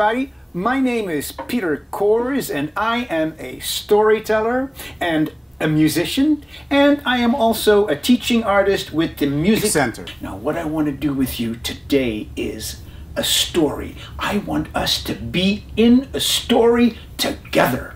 Everybody. My name is Peter Kors, and I am a storyteller and a musician, and I am also a teaching artist with the Music Center. Now, what I want to do with you today is a story. I want us to be in a story together.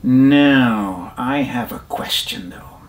Now, I have a question though.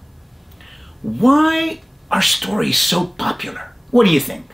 Why are stories so popular? What do you think?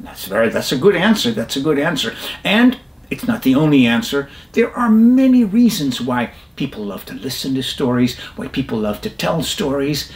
That's very that's a good answer. That's a good answer. And it's not the only answer. There are many reasons why people love to listen to stories, why people love to tell stories.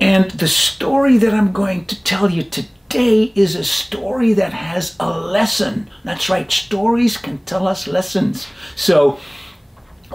And the story that I'm going to tell you today is a story that has a lesson. That's right, stories can tell us lessons. So,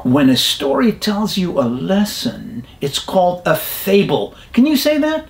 when a story tells you a lesson, it's called a fable. Can you say that?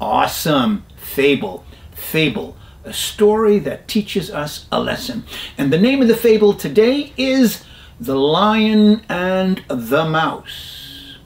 Awesome. Fable. Fable. A story that teaches us a lesson. And the name of the fable today is The Lion and the Mouse.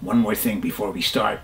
One more thing before we start.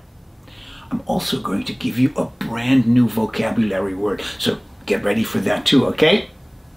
I'm also going to give you a brand new vocabulary word. So get ready for that too, okay?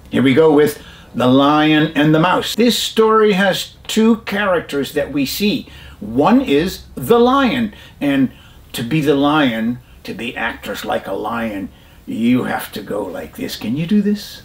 Here we go with The Lion and the Mouse. This story has two characters that we see. One is the lion, and to be the lion, to be actors like a lion, you have to go like this. Can you do this?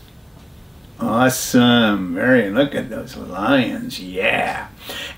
Awesome. Very look at those lions. Yeah.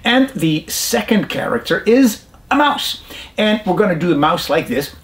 And the second character is a mouse. And we're going to do a mouse like this.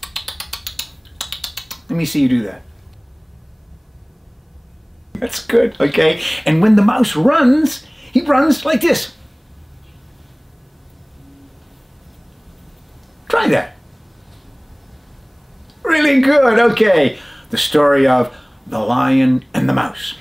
Let me see you do that. That's good. Okay. And when the mouse runs, he runs like this. Try that. Really good. Okay. The story of the lion and the mouse.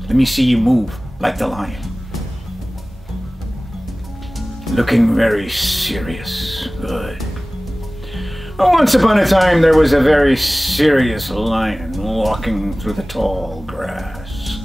Let me see you move like the lion. Looking very serious. Good. Once upon a time, there was a very serious lion walking through the tall grass.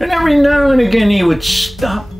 And every now and again, he would stop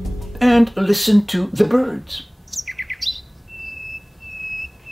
and listen to the birds.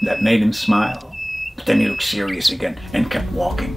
That made him smile. Then he looked serious again and kept walking.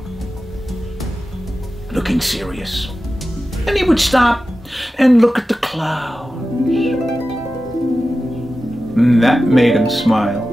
Looking serious. And he would stop and look at the clouds. And that made him smile.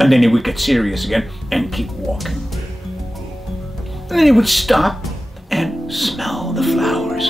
And then he would get serious again and keep walking. And then he would stop and smell the flowers.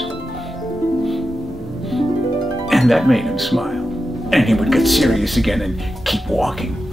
And that made him smile. And he would get serious again and keep walking.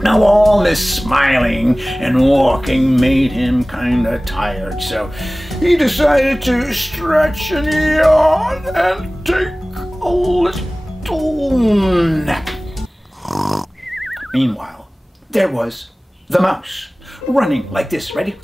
Now all this smiling and walking made him kinda tired, so he decided to stretch and yawn and take a little nap. Meanwhile, there was the mouse, running like this. Ready?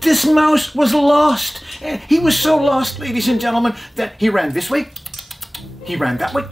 This mouse was lost. Eh, he was so lost, ladies and gentlemen, that he ran this way, he ran that way,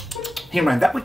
he ran that way.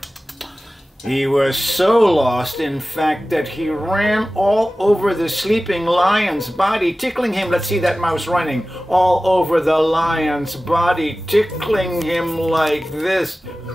He was so lost, in fact, that he ran all over the sleeping lion's body, tickling him. Let's see that mouse running all over the lion's body, tickling him like this.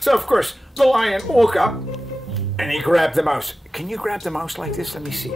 so, of course, the lion woke up and he grabbed the mouse. Can you grab the mouse like this? Let me see.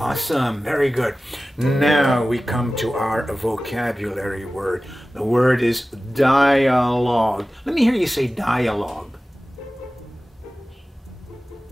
Awesome, very good. Now we come to our vocabulary word. The word is dialogue. Let me hear you say dialogue.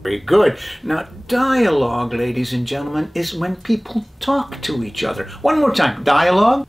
Very good. Now, dialogue, ladies and gentlemen, is when people talk to each other. One more time. Dialogue.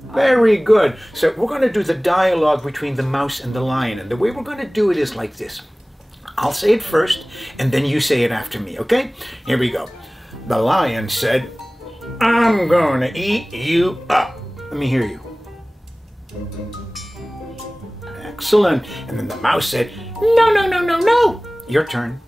Very good. So we're going to do the dialogue between the mouse and the lion. And the way we're going to do it is like this. I'll say it first, and then you say it after me, okay? Here we go. The lion said, I'm going to eat you up. Let me hear you. Excellent. And then the mouse said, No, no, no, no, no. Your turn.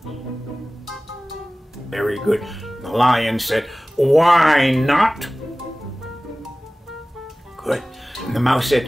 Very good. The lion said, Why not? Good. And the mouse said,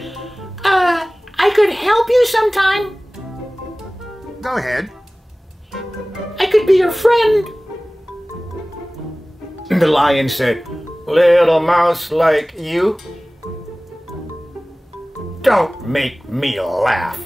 Uh, I could help you sometime. Go ahead. I could be your friend. And the lion said, Little mouse like you? Don't make me laugh.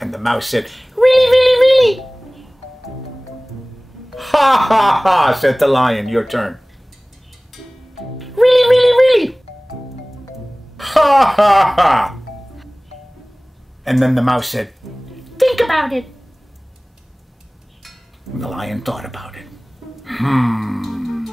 And the mouse said, Really, really, really? Ha ha ha, said the lion. Your turn. Really, really, really? Ha ha ha. And then the mouse said, Think about it. And the lion thought about it. Hmm.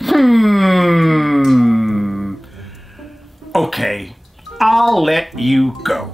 Hmm. Okay, I'll let you go.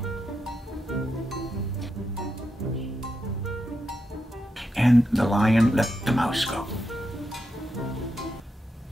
And the lion let the mouse go.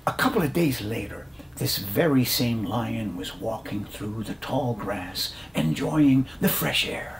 A couple of days later, this very same lion was walking through the tall grass, enjoying the fresh air.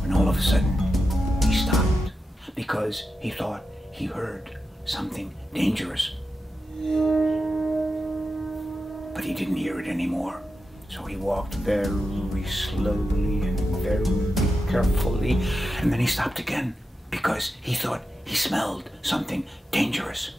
When all of a sudden, because he thought he heard something dangerous. But he didn't hear it anymore. So he walked very slowly and very carefully, and then he stopped again because he thought he smelled something dangerous.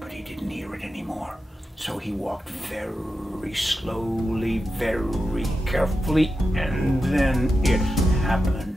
But he didn't hear it anymore. So he walked very slowly, very carefully, and then it happened.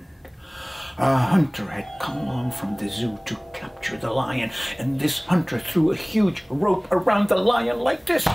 A hunter had come along from the zoo to capture the lion, and this hunter threw a huge rope around the lion like this.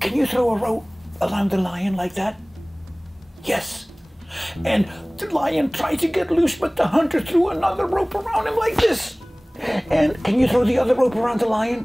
Can you throw a rope around the lion like that? Yes. And the lion tried to get loose, but the hunter threw another rope around him like this. And can you throw the other rope around the lion?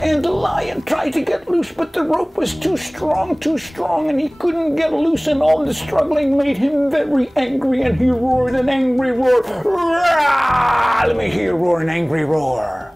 And the lion tried to get loose, but the rope was too strong, too strong, and he couldn't get loose, and all the struggling made him very angry, and he roared an angry roar. Roar! Let me hear you roar an angry roar.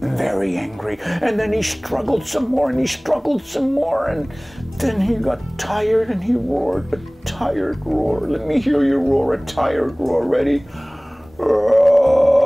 Very angry. And then he struggled some more, and he struggled some more, and then he got tired, and he roared a tired roar. Let me hear you roar a tired roar. Ready? Roar!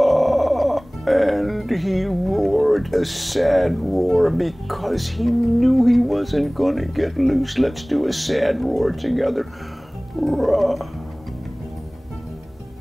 And he roared a sad roar because he knew he wasn't going to get loose. Let's do a sad roar together.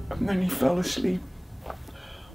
And then he fell asleep.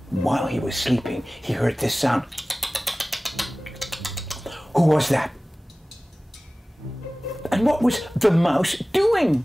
While he was sleeping, he heard this sound. Who was that? And what was the mouse doing?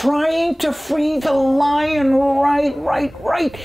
Trying to free the lion. Right, right, right.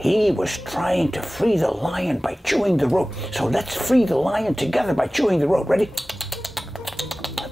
He was trying to free the lion by chewing the rope. So let's free the lion together by chewing the rope. Ready?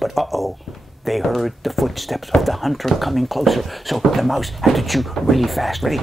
But uh oh, they heard the footsteps of the hunter coming closer. So the mouse had to chew really fast. Ready?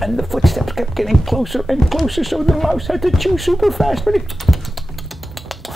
And the footsteps kept getting closer and closer, so the mouse had to chew super fast. Ready?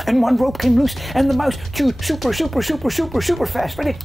And one rope came loose, and the mouse chewed super, super, super, super, super fast. Ready?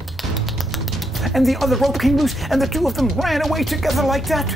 And the other rope came loose, and the two of them ran away together like that.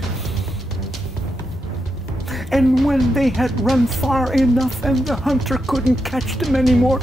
And when they had run far enough and the hunter couldn't catch them anymore,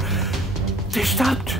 they stopped.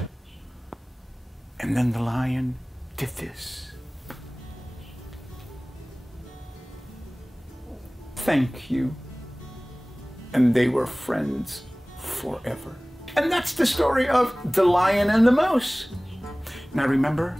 And then the lion did this. Thank you. And they were friends forever. And that's the story of The Lion and the Mouse. Now remember,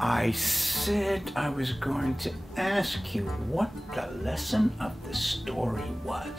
I said I was going to ask you what the lesson of the story was.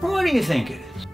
What do you think it is?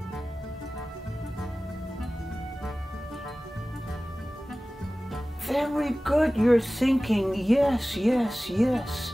Very good, you're thinking, yes, yes, yes.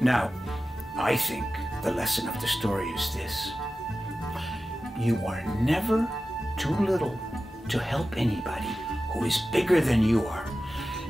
Now, I think the lesson of the story is this. You are never too little to help anybody who is bigger than you are.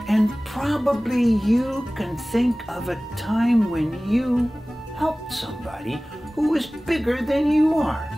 And probably you can think of a time when you helped somebody who was bigger than you are.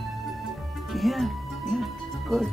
Yeah, yeah, good.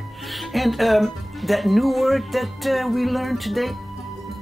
And um, that new word that uh, we learned today,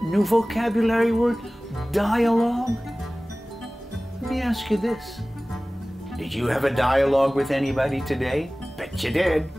new vocabulary word, dialogue. Let me ask you this. Did you have a dialogue with anybody today? Bet you did.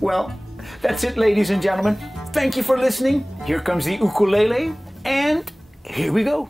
Well, that's it, ladies and gentlemen. Thank you for listening. Here comes the ukulele, and here we go.